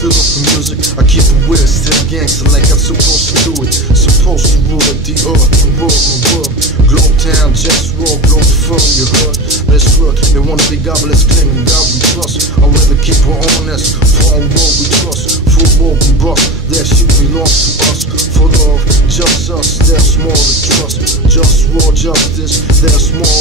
of the music, I keep it weird, still gangster like I'm supposed to do it. Supposed to rule the earth, the world, the world. Globe town, just raw, globe firm, you heard? Let's work, they wanna be God, let's God we trust. I'd rather keep her honest, for our world we trust. For world we bust, that shit belongs to us. For love, just us, there's more to trust. Just raw justice, there's more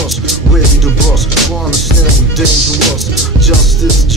fuss. Ready to bust, for understand we're dangerous.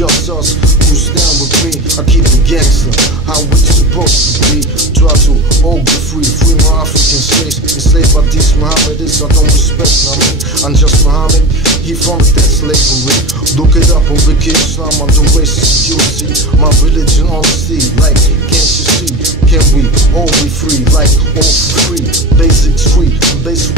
Just us, who stand with me. I keep it gangster, how we supposed to be. Try to all be free, free my African slaves. Enslaved by these Mohammedists, I don't respect, I mean, I'm just Muhammad. He from that slavery. Look it up on Wiki Islam, I'm the racist, you see. My religion, honesty, like, can't you see? Can we all be free, like all free? Basics free, basic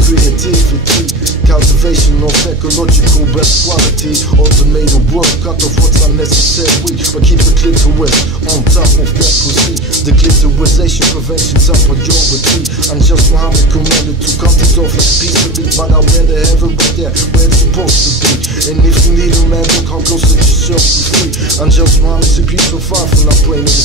creativity, cultivation of ecological best quality, automated work, cut off what's unnecessary, but keep the clitoris on top of that pussy. The clitorisation prevention's a priority. I'm just Muhammad commanded to cut it off like peacefully, but I'd rather have it right there where it's supposed to be. And if you need a man, look how close to yourself to free. I'm just Muhammad, to keep so far from not praying in the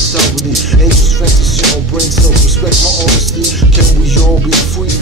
stability. Angels fantasy brain cells, respect my honesty. Can we all be free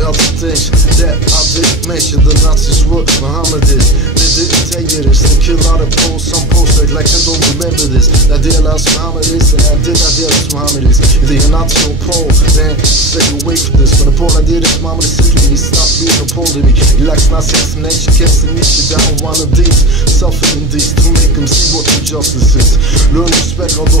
things that I didn't mention. The Nazis were Mohammedists. They didn't tell you this. They kill out of Poles. Some act like they don't remember this. That they lost Mohammedists and I did not deal with Mohammedists. If they're Nazi or Pole, then stay away from this. When the Pole I did this, Mohammed simply he stopped being a Pole to me. He likes Nazis and nature, kept the niche down one of these. Suffering these to make them see what injustice is. Learn respect, although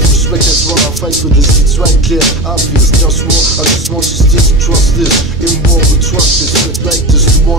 respect that's what I fight for this. It's right clear, obvious, just war. I just want you to trust this. In war, we trust this. Like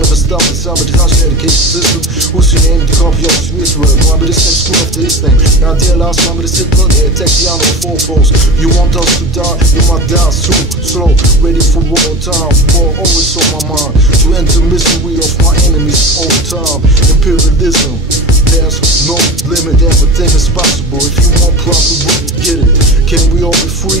this, this. I'm a education system. Who's your name? The copy of Smith's word. Remember this next school after his name. Now, dear last, remember this Hitler. They attack the army four poles. You want us to die? You might die soon. Slow, ready for war time. War always on my mind. To enter misery of my enemies all the time. Imperialism. There's no limit, everything is possible. If you want problem, we get it. Can we all be free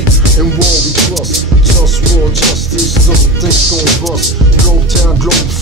and war we trust? Just war, justice, nothing's gonna bust. Globe town, global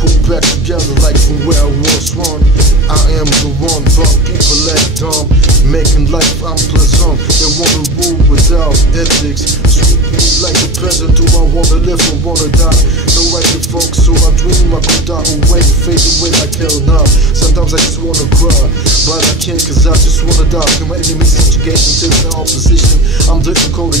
back together like from where I was one. I am the one, but people act dumb. Making life unpleasant. They wanna rule without ethics. Treat me like a peasant. Do I wanna live or wanna die? No right to focus, so I dream I could die away, fade away like hell now. Sometimes I just wanna cry, but I can't cause I just wanna die. Can my enemies subjugation to the opposition? I'm the encoded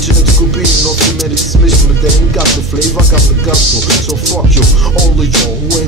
genetical being of humanity's mission, but they ain't got the flavor, I got the gospel. So fuck you, all of y'all who ain't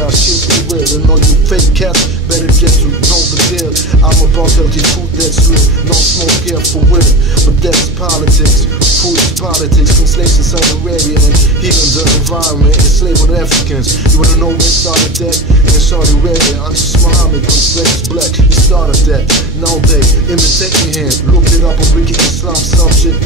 down shit for real. And all you fake cats better get to know the deal. I'm about healthy food that's real, no smoke here for real. That's politics, is politics. From slaves in Saudi Arabia and healing the environment, enslaving Africans. You wanna know when started that? In Saudi Arabia, I'm just Muhammad, complex black. He started that. Now they imitate me here. Look it up on Wiki Islam, subject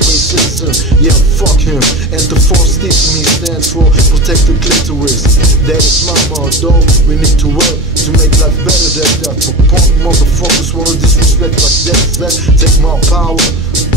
racism. Yeah, fuck him. And the false thing to me stands for protect the clitoris. That is my motto. We need to work to make life better than that. But punk motherfuckers wanna disrespect like that. that. Take my power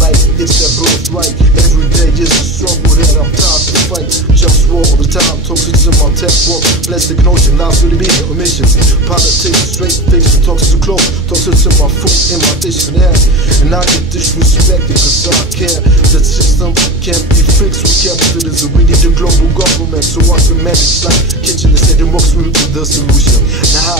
like it's their birthright. Every day is a struggle that I'm tired to fight. Just war all the time. time, toxic to my tech walk, plastic notion, lies really being omissions. Politics, straight fiction, toxic to clothes, toxic to my food in my dish for that. And I get disrespected cause I care. The system can't be fixed with capitalism. We need a global government, so I can manage like kitchen instead of most with the solution. Now how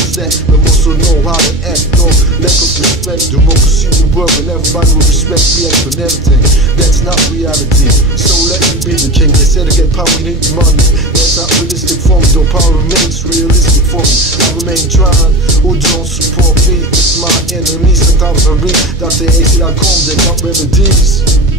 is that? We also know how to act, no lack of respect. Democracy will work and everybody will respect me for everything. That's not reality. So let me be the king. They said to get power, we need money. That's not realistic for me. Though power remains realistic for me. I remain trying. Who don't support me? It's my enemy. Sometimes I read Dr. AC.com. They got remedies.